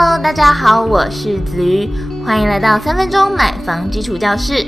Hello，大家好，我是子瑜，欢迎来到三分钟买房基础教室。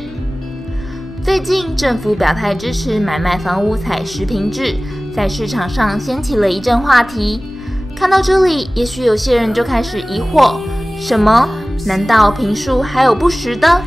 最近政府表态支持买卖房屋采实平制，在市场上掀起了一阵话题。看到这里，也许有些人就开始疑惑：什么？难道平数还有不实的？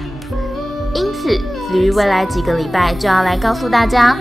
因此，子瑜未来几个礼拜就要来告诉大家，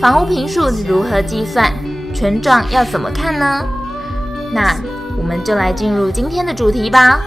房屋平数如何计算，权状要怎么看呢？那。我们就来进入今天的主题吧。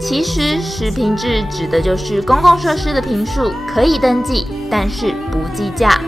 其实实平制指的就是公共设施的平数可以登记，但是不计价。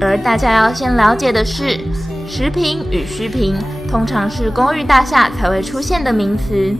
而大家要先了解的是，实平与虚平通常是公寓大厦才会出现的名词。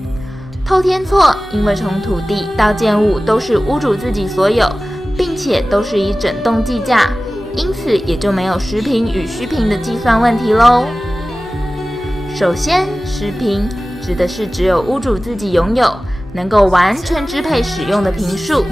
透天厝因为从土地到建物都是屋主自己所有，并且都是以整栋计价，因此也就没有实平与虚平的计算问题喽。首先，实平指的是只有屋主自己拥有、能够完全支配使用的平数。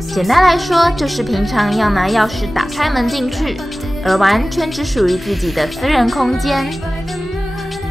简单来说，就是平常要拿钥匙打开门进去，而完全只属于自己的私人空间。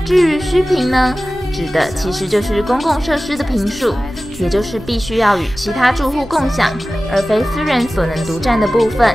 至于虚平呢，指的其实就是公共设施的平数，也就是必须要与其他住户共享，而非私人所能独占的部分。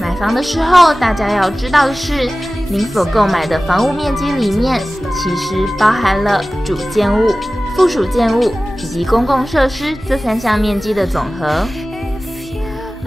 买房的时候，大家要知道的是。您所购买的房屋面积里面，其实包含了主建物、附属建物以及公共设施这三项面积的总和。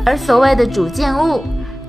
而所谓的主建物，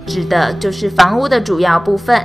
指的就是房屋的主要部分。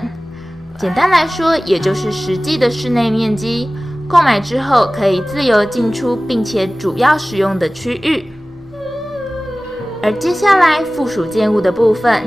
简单来说，也就是实际的室内面积，购买之后可以自由进出并且主要使用的区域。而接下来附属建物的部分。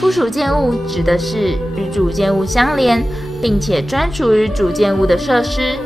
附属建物指的是与主建物相连，并且专属于主建物的设施，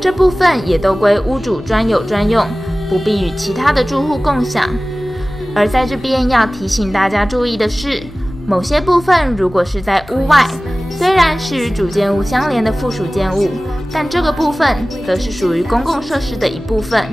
这部分也都归屋主专有专用，不必与其他的住户共享。而在这边要提醒大家注意的是，某些部分如果是在屋外，虽然是与主建物相连的附属建物，但这个部分则是属于公共设施的一部分。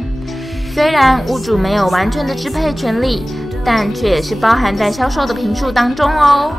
虽然屋主没有完全的支配权利。但却也是包含在销售的平数当中哦。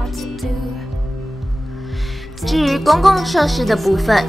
至于公共设施的部分，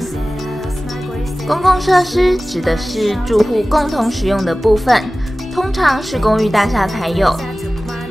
公共设施指的是住户共同使用的部分，通常是公寓大厦才有。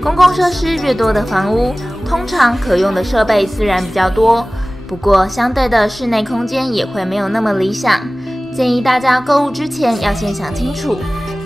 公共设施越多的房屋，通常可用的设备自然比较多，不过相对的室内空间也会没有那么理想。建议大家购物之前要先想清楚。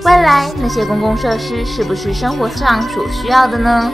未来那些公共设施是不是生活上所需要的呢？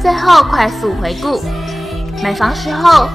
最后快速回顾，买房时候，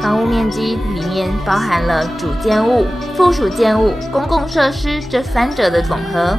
房屋面积里面包含了主建物、附属建物、公共设施这三者的总和。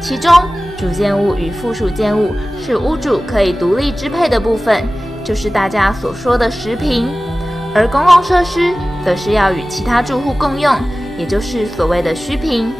其中，主建物与附属建物是屋主可以独立支配的部分，就是大家所说的实平；而公共设施则是要与其他住户共用，也就是所谓的虚平。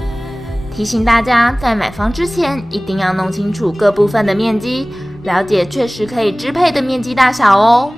提醒大家，在买房之前一定要弄清楚各部分的面积，了解确实可以支配的面积大小哦。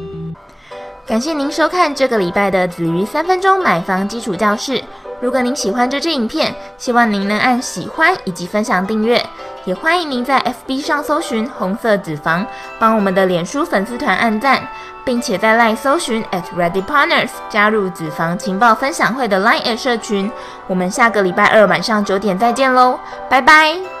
感谢您收看这个礼拜的子瑜三分钟买房基础教室。如果您喜欢这支影片，希望您能按喜欢以及分享订阅。也欢迎您在 FB 上搜寻“红色脂肪”，帮我们的脸书粉丝团按赞，并且在 LINE 搜寻 at readypartners，加入脂肪情报分享会的 LINE 社群。我们下个礼拜二晚上九点再见喽，拜拜。